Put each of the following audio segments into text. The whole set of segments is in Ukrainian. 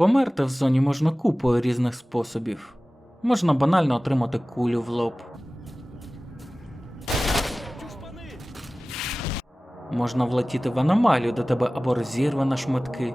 Померти в зоні можна купою різних способів. Можна банально отримати кулю в лоб. Можна влетіти в аномалію, де тебе або розірве на шматки,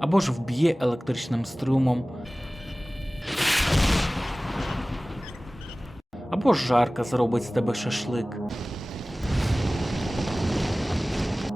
або ж вб'є електричним струмом, або ж жарка зробить з тебе шашлик.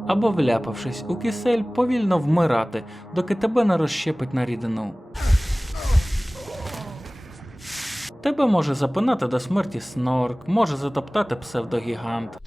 Або вляпавшись у кисель, повільно вмирати, доки тебе не розщепить на рідину. Тебе може запинати до смерті снорк, може затоптати псевдогігант.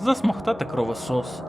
Засмоктати кровосос.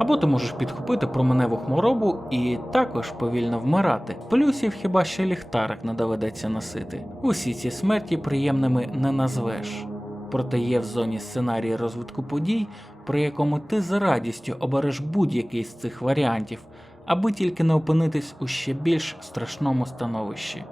Або ти можеш підхопити променеву хворобу і також повільно вмирати. Плюсів хіба що ліхтарик не доведеться носити. Усі ці смерті приємними не назвеш. Проте є в зоні сценарій розвитку подій, при якому ти з радістю обереш будь-який з цих варіантів, аби тільки не опинитись у ще більш страшному становищі.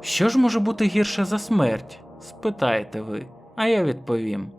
Що ж може бути гірше за смерть? спитаєте ви, а я відповім.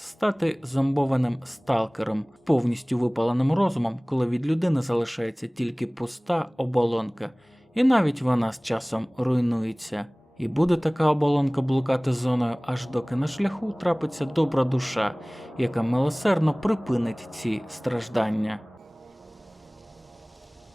Стати зомбованим сталкером, повністю випаленим розумом, коли від людини залишається тільки пуста оболонка, і навіть вона з часом руйнується. І буде така оболонка блукати зоною, аж доки на шляху трапиться добра душа, яка милосердно припинить ці страждання.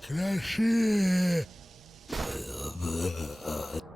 Краще.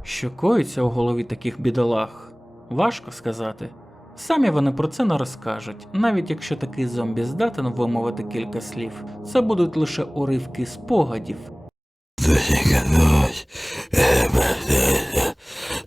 Що коїться у голові таких бідолах? Важко сказати. Самі вони про це не розкажуть, навіть якщо такий зомбі здатен вимовити кілька слів, це будуть лише уривки спогадів.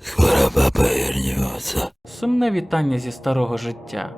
Скоро папа. Сумне вітання зі старого життя.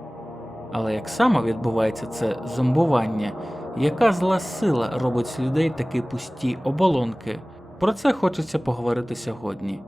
Але як саме відбувається це зомбування, яка зла сила робить з людей такі пусті оболонки? Про це хочеться поговорити сьогодні.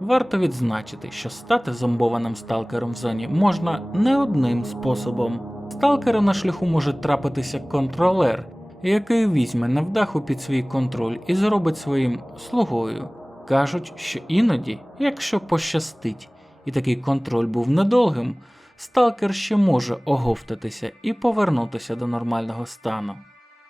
Варто відзначити, що стати зомбованим сталкером в зоні можна не одним способом. Сталкеру на шляху може трапитися контролер, який візьме невдаху під свій контроль і зробить своїм слугою. Кажуть, що іноді, якщо пощастить, і такий контроль був недовгим, сталкер ще може оговтатися і повернутися до нормального стану.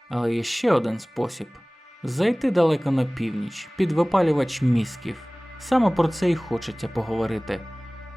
Але є ще один спосіб зайти далеко на північ під випалювач мізків. Саме про це і хочеться поговорити.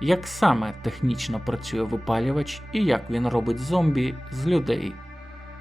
Як саме технічно працює випалювач і як він робить зомбі з людей.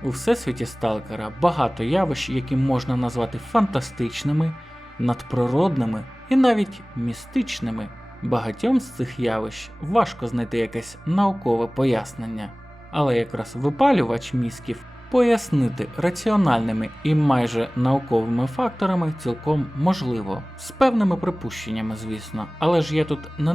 У всесвіті сталкера багато явищ, які можна назвати фантастичними, надприродними і навіть містичними. Багатьом з цих явищ важко знайти якесь наукове пояснення, але якраз випалювач мізків пояснити раціональними і майже науковими факторами цілком можливо, з певними припущеннями, звісно, але ж я тут не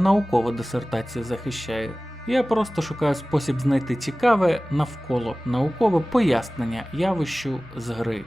наукову дисертацію захищаю. Я просто шукаю спосіб знайти цікаве навколо наукове пояснення явищу з гри.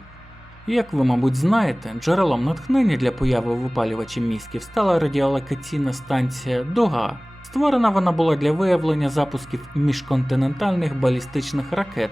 Як ви, мабуть, знаєте, джерелом натхнення для появи випалювачів мізків стала радіолокаційна станція Дуга. Створена вона була для виявлення запусків міжконтинентальних балістичних ракет,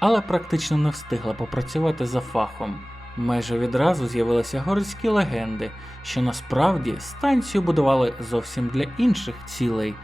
але практично не встигла попрацювати за фахом. Майже відразу з'явилися городські легенди, що насправді станцію будували зовсім для інших цілей,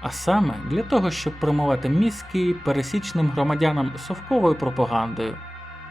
а саме для того, щоб промивати мізки пересічним громадянам совковою пропагандою.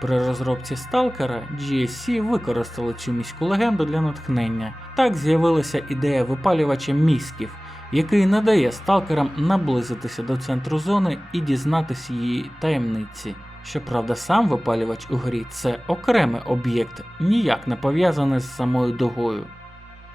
При розробці Сталкера GSC використали цю міську легенду для натхнення. Так з'явилася ідея випалювача мізків, який не дає сталкерам наблизитися до центру зони і дізнатися її таємниці. Щоправда, сам випалювач у грі це окремий об'єкт, ніяк не пов'язаний з самою дугою.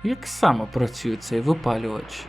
Як саме працює цей випалювач?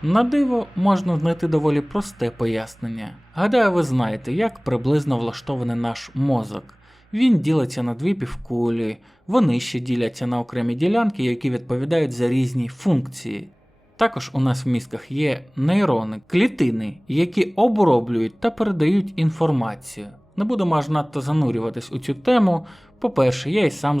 На диво можна знайти доволі просте пояснення. Гадаю, ви знаєте, як приблизно влаштований наш мозок. Він ділиться на дві півкулі, вони ще діляться на окремі ділянки, які відповідають за різні функції. Також у нас в мізках є нейрони, клітини, які оброблюють та передають інформацію. Не будемо аж надто занурюватись у цю тему. По-перше, я і сам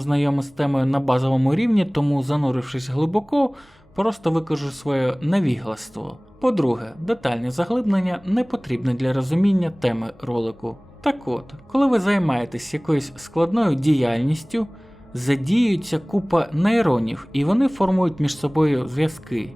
знайомий з темою на базовому рівні, тому занурившись глибоко, просто викажу своє невігластво. По-друге, детальні заглиблення не потрібні для розуміння теми ролику. Так от, коли ви займаєтесь якоюсь складною діяльністю, задіюється купа нейронів і вони формують між собою зв'язки.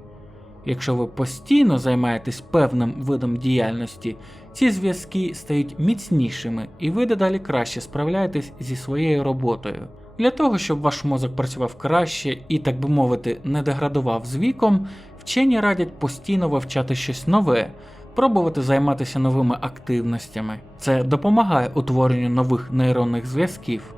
Якщо ви постійно займаєтесь певним видом діяльності, ці зв'язки стають міцнішими і ви дедалі краще справляєтесь зі своєю роботою. Для того, щоб ваш мозок працював краще і, так би мовити, не деградував з віком, вчені радять постійно вивчати щось нове, пробувати займатися новими активностями. Це допомагає утворенню нових нейронних зв'язків.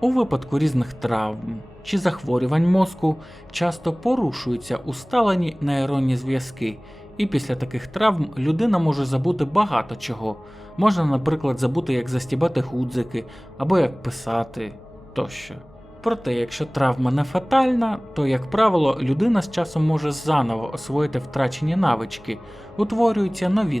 У випадку різних травм чи захворювань мозку часто порушуються усталені нейронні зв'язки, і після таких травм людина може забути багато чого. Можна, наприклад, забути, як застібати гудзики або як писати тощо. Проте, якщо травма не фатальна, то, як правило, людина з часом може заново освоїти втрачені навички, утворюються нові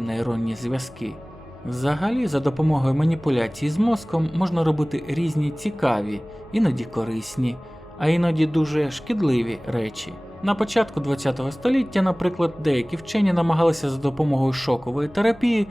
нейронні зв'язки. Взагалі, за допомогою маніпуляцій з мозком можна робити різні цікаві, іноді корисні, а іноді дуже шкідливі речі. На початку ХХ століття, наприклад, деякі вчені намагалися за допомогою шокової терапії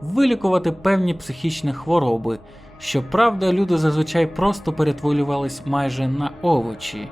вилікувати певні психічні хвороби. Щоправда, люди зазвичай просто перетворювались майже на овочі.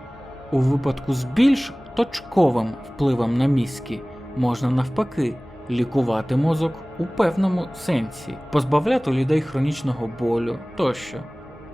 У випадку з більш точковим впливом на мізки можна навпаки лікувати мозок у певному сенсі, позбавляти людей хронічного болю тощо.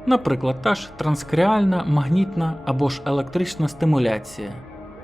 Наприклад, та ж транскреальна, магнітна або ж електрична стимуляція.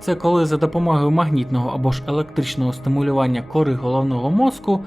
Це коли за допомогою магнітного або ж електричного стимулювання кори головного мозку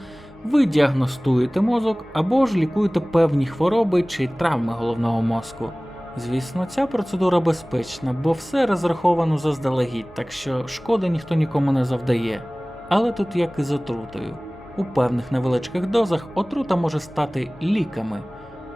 ви діагностуєте мозок або ж лікуєте певні хвороби чи травми головного мозку. Звісно, ця процедура безпечна, бо все розраховано заздалегідь, так що шкоди ніхто нікому не завдає. Але тут як і з отрутою. У певних невеличких дозах отрута може стати ліками,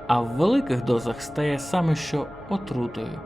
а в великих дозах стає саме що отрутою.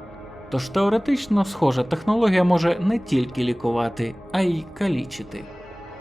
Тож теоретично схожа технологія може не тільки лікувати, а й калічити.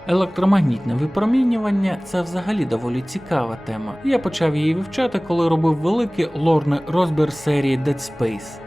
Електромагнітне випромінювання це взагалі доволі цікава тема. Я почав її вивчати, коли робив великий лорний розбір серії Dead Space,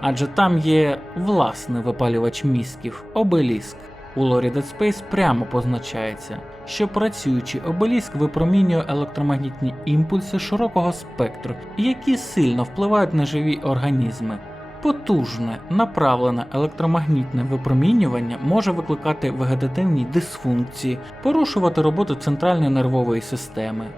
адже там є власний випалювач мізків обеліск. У лорі Dead Space прямо позначається, що працюючий обеліск випромінює електромагнітні імпульси широкого спектру, які сильно впливають на живі організми. Потужне направлене електромагнітне випромінювання може викликати вегетативні дисфункції, порушувати роботу центральної нервової системи,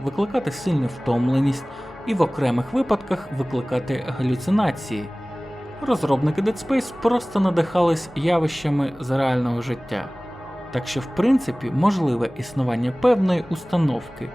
викликати сильну втомленість і в окремих випадках викликати галюцинації. Розробники Dead Space просто надихались явищами з реального життя. Так що, в принципі, можливе існування певної установки,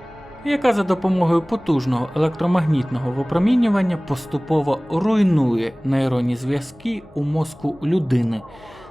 яка за допомогою потужного електромагнітного випромінювання поступово руйнує нейронні зв'язки у мозку людини.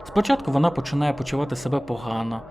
Спочатку вона починає почувати себе погано,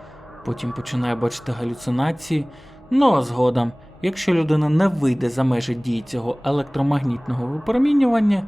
потім починає бачити галюцинації. Ну а згодом, якщо людина не вийде за межі дії цього електромагнітного випромінювання,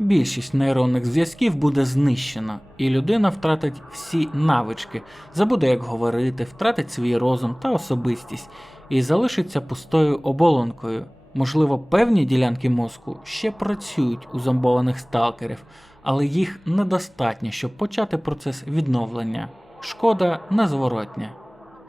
більшість нейронних зв'язків буде знищена, і людина втратить всі навички, забуде, як говорити, втратить свій розум та особистість і залишиться пустою оболонкою. Можливо, певні ділянки мозку ще працюють у зомбованих сталкерів, але їх недостатньо, щоб почати процес відновлення. Шкода незворотня.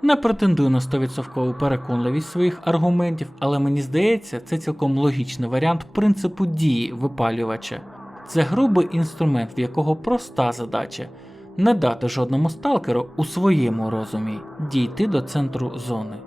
Не претендую на 100% переконливість своїх аргументів, але мені здається, це цілком логічний варіант принципу дії випалювача. Це грубий інструмент, в якого проста задача не дати жодному сталкеру у своєму розумі дійти до центру зони.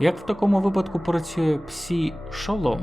Як в такому випадку працює псі шолом?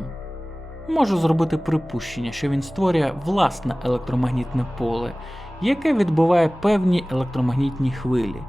Можу зробити припущення, що він створює власне електромагнітне поле, яке відбуває певні електромагнітні хвилі.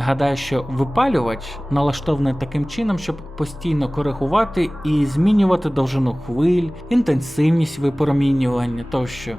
Гадаю, що випалювач налаштований таким чином, щоб постійно коригувати і змінювати довжину хвиль, інтенсивність випромінювання тощо.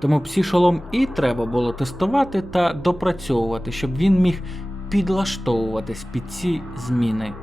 Тому псішолом і треба було тестувати та допрацьовувати, щоб він міг підлаштовуватись під ці зміни.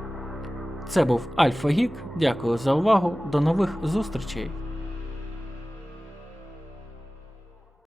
Це був Альфа Гік. Дякую за увагу. До нових зустрічей!